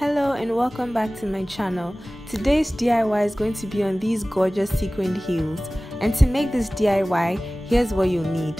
Hello and welcome back to my channel. Today's DIY is going to be on these gorgeous sequined heels. And to make this DIY, here's what you'll need.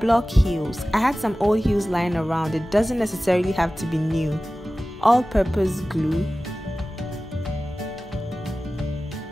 Block heels. I had some old heels lying around. It doesn't necessarily have to be new. All-purpose glue.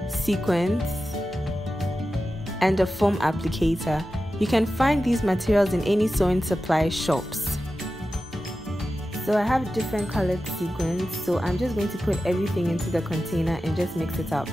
Sequins. And a foam applicator. You can find these materials in any sewing supply shops so I have different colored sequins so I'm just going to put everything into the container and just mix it up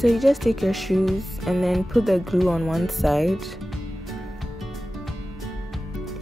So you just take your shoes and then put the glue on one side.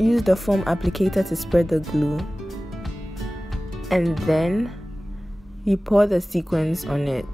Use the foam applicator to spread the glue. And then you pour the sequins on it.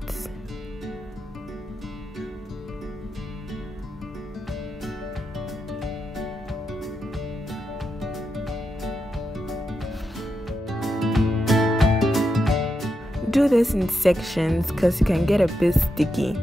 Do this in sections because it can get a bit sticky.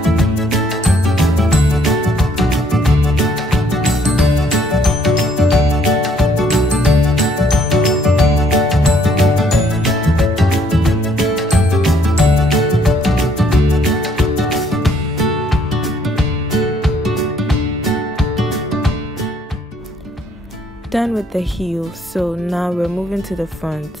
Done with the heel so now we're moving to the front.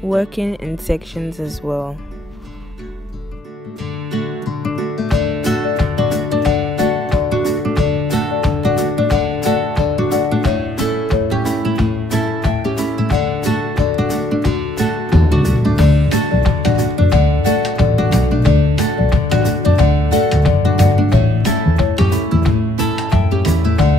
Working in sections as well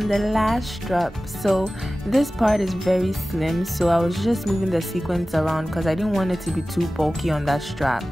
on the last strap so this part is very slim. So I was just moving the sequins around because I didn't want it to be too bulky on that strap.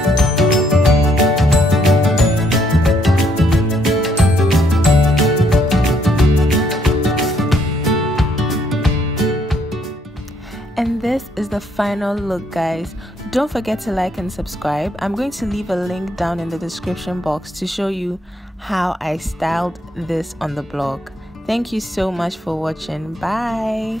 And this is the final look guys don't forget to like and subscribe. I'm going to leave a link down in the description box to show you how i styled this on the blog. Thank you so much for watching. Bye